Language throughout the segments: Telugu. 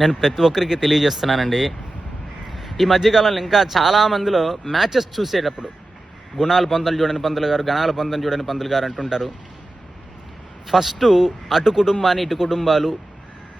నేను ప్రతి ఒక్కరికి తెలియజేస్తున్నానండి. ఈ మధ్యకాలంలో ఇంకా చాలా మందిలో మ్యాచెస్ చూసేటప్పుడు గుణాలు పొందలు చూడని పంతులు గారు గణాలు పొందని చూడని పంతులు గారు అంటుంటారు. ఫస్ట్ అటు కుటుంబాన్ని ఇటు కుటుంబాలు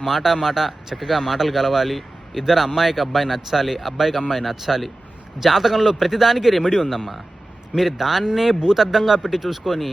మాట మాట చక్కగా మాటలు కలవాలి. ఇద్దరు అమ్మాయికి అబ్బాయి నచ్చాలి అబ్బాయికి అమ్మాయి నచ్చాలి. జాతకంలో ప్రతిదానికి రెమెడీ ఉందమ్మా. మీరు దాన్నే భూతద్దంగా పెట్టి చూసుకొని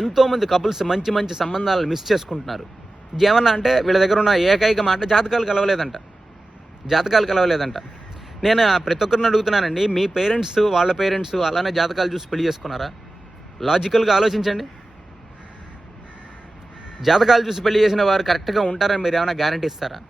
ఎంతోమంది కపుల్స్ మంచి మంచి సంబంధాలను మిస్ చేసుకుంటున్నారు. ఏమన్నా అంటే వీళ్ళ దగ్గర ఉన్న ఏకైక మాట జాతకాలు కలవలేదంట. జాతకాలు కలవలేదంట. నేను ప్రతి ఒక్కరిని అడుగుతున్నానండి మీ పేరెంట్స్ వాళ్ళ పేరెంట్స్ అలానే జాతకాలు చూసి పెళ్ళి చేసుకున్నారా? లాజికల్గా ఆలోచించండి. జాతకాలు చూసి పెళ్ళి చేసిన వారు కరెక్ట్గా ఉంటారని మీరు ఏమైనా గ్యారంటీ ఇస్తారా?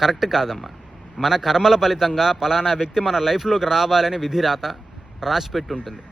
కరెక్ట్ కాదమ్మా. మన కర్మల ఫలితంగా పలానా వ్యక్తి మన లైఫ్లోకి రావాలని విధి రాత రాసి పెట్టి ఉంటుంది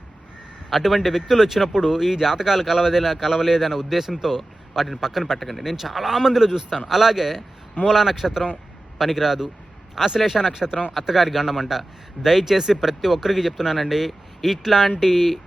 అటువంటి వ్యక్తులు వచ్చినప్పుడు ఈ జాతకాలు కలవదే కలవలేదనే ఉద్దేశంతో వాటిని పక్కన పెట్టకండి. నేను చాలామందిలో చూస్తాను. అలాగే మూలా నక్షత్రం పనికిరాదు. ఆశ్లేష నక్షత్రం అత్తగారి గండమంట. దయచేసి ప్రతి ఒక్కరికి చెప్తున్నానండి ఇట్లాంటి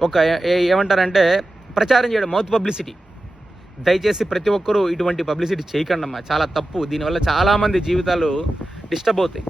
ఒక ఏ- ఏమంటారంటే ప్రచారం చేయడం మౌత్ పబ్లిసిటీ. దయచేసి ప్రతి ఒక్కరూ ఇటువంటి పబ్లిసిటీ చేయకండమ్మా. చాలా తప్పు. దీనివల్ల చాలామంది జీవితాలు డిస్టర్బ్ అవుతాయి.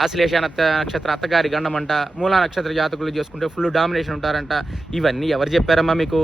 ఆశ్లేష నక్షత్ర అత్తగారి గండమంట మూలా నక్షత్ర జాతకులు చేసుకుంటే ఫుల్ డామినేషన్ ఉంటారంట. ఇవన్నీ ఎవరు చెప్పారమ్మా మీకు?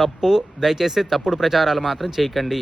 తప్పు దయచేసి తప్పుడు ప్రచారాలు మాత్రం చేయకండి.